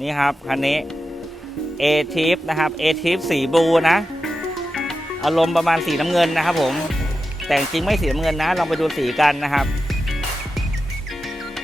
นี่ครับคันนี้ a t i p นะครับ a t i p สีบลูนะ อารมณ์ประมาณสีน้ำเงินนะครับผม แต่จริงไม่สีน้ำเงินนะ ลองไปดูสีกันนะครับ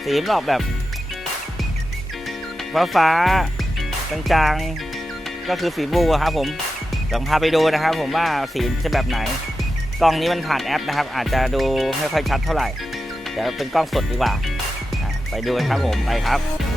สีมันออกแบบ ฟ้าฟ้าจางๆ ก็คือสีบลูอะครับผมลองพาไปดูนะครับ ผมว่าสีจะแบบไหน กล้องนี้มันผ่านแอปนะครับ อาจจะดูไม่ค่อยชัดเท่าไหร่ เดี๋ยวเป็นกล้องสดดีกว่า ไปดูกันครับผม ไปครับ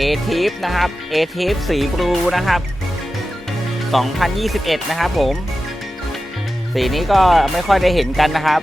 เอทีฟนะครับเอทีฟสีบลูนะครับ 2021 นะครับผม สีนี้ก็ไม่ค่อยได้เห็นกันนะครับ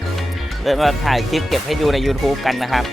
เลยมาถ่ายคลิปเก็บให้ดูใน YouTube กันนะครับ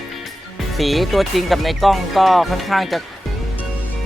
สีตัวจริงกับในกล้องก็ค่อนข้างจะ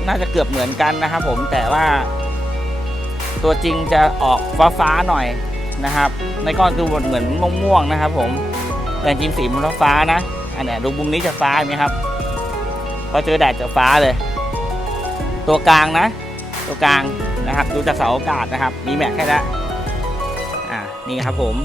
น่าจะเกือบเหมือนกันนะครับผมแต่ว่า ตัวจริงจะออกฟ้าๆหน่อยนะครับ ในกล้องดูเหมือนม่วงๆนะครับ ผมแต่จริงสีมันฟ้านะอันนี้ดูมุมนี้จะฟ้าไหมครับพอเจอแดดจะฟ้าเลย ตัวกลางนะ ตัวกลางนะครับ ดูจากเสาอากาศนะครับ มีแม็กให้แล้วอ่านี่ครับผม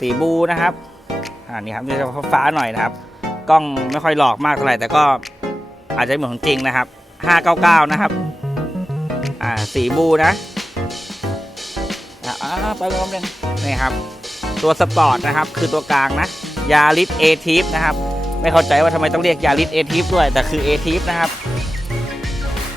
สีบูนะครับอ่านี่ครับนี่จะฟ้าหน่อยนะครับ กล้องไม่ค่อยหลอกมากเท่าไหร่แต่ก็อาจจะเหมือนของจริงนะครับ 599 นะครับ อ่า สีบูนะอ่าไปลงนึงนี่ครับ ตัวสปอร์ตนะครับ คือตัวกลางนะ ยาริสเอทีฟนะครับ ไม่เข้าใจว่าทำไมต้องเรียกยาริสเอทีฟด้วย แต่คือเอทีฟนะครับ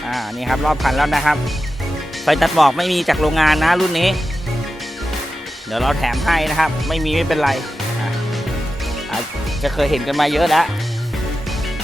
อ่านี่ครับรอบคันแล้วนะครับไฟตัดหมอกไม่มีจากโรงงานนะรุ่นนี้ เดี๋ยวเราแถมให้นะครับ ไม่มีไม่เป็นไรอาจจะเคยเห็นกันมาเยอะแล้ว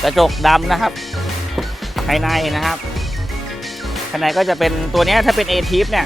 กระจกดำนะครับ ภายในนะครับภายในก็จะเป็นตัวนี้ถ้าเป็นเอทีฟเนี่ย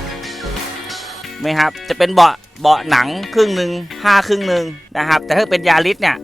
ไหมครับ จะเป็นเบาะเบาะหนังครึ่งหนึ่งผ้าครึ่งหนึ่งนะครับ แต่ถ้าเป็นยาริสเนี่ย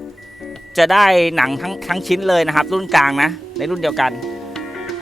จะได้หนังทั้งทั้งชิ้นเลยนะครับ รุ่นกลางนะ ในรุ่นเดียวกัน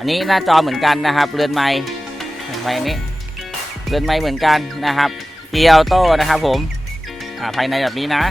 อันนี้หน้าจอเหมือนกันนะครับ เรือนไม้ไม้นี้ เรือนไม้เหมือนกันนะครับเกียร์โต้นะครับ ผมภายในแบบนี้นะ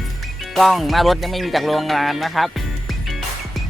กล้องหน้ารถยังไม่มีจากโรงงานนะครับ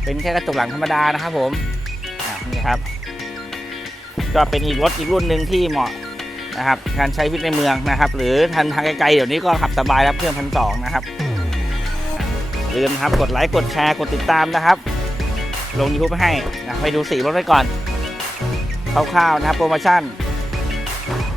เป็นแค่กระจกหลังธรรมดานะครับ ผมนี่ครับ ก็เป็นอีกรถอีกรุ่นหนึ่งที่เหมาะนะครับ การใช้วิตในเมืองนะครับ หรือทางทางไกลๆเดี๋ยวนี้ก็ขับสบายแล้วเครื่องพันสองนะครับลืมนะครับกดไลค์กดแชร์กดติดตามนะครับ ลง YouTube ให้นะไปดูสีรถไว้ก่อน คร่าวๆนะครับโปรโมชั่น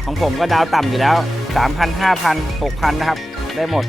ของผมก็ดาวต่ำอยู่แล้ว 3,000 5,000 6,000 นะครับ ได้หมด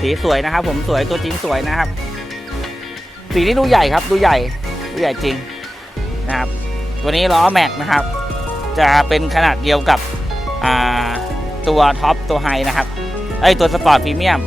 สีสวยนะครับ ผมสวยตัวจริงสวยนะครับ สีนี้ดูใหญ่ครับ ดูใหญ่ดูใหญ่จริงนะครับ ตัวนี้ล้อแม็กนะครับ จะเป็นขนาดเดียวกับตัวท็อปตัวไฮนะครับไอตัวสปอร์ตพรีเมียม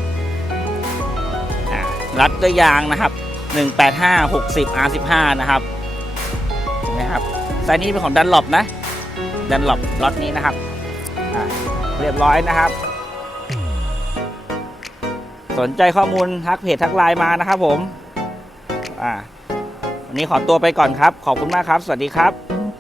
รัดด้วยยางนะครับ 185 60 R15 นะครับ นไหมครับไซส์นี้เป็นของดันหลบนะดันหลบล็อตนี้นะครับเรียบร้อยนะครับ สนใจข้อมูลทักเพจทักไลน์มานะครับผมอ่าวันนี้ขอตัวไปก่อนครับ ขอบคุณมากครับ สวัสดีครับ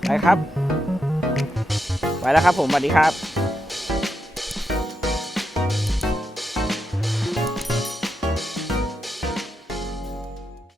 ไปครับ ไปแล้วครับผมสวัสดีครับ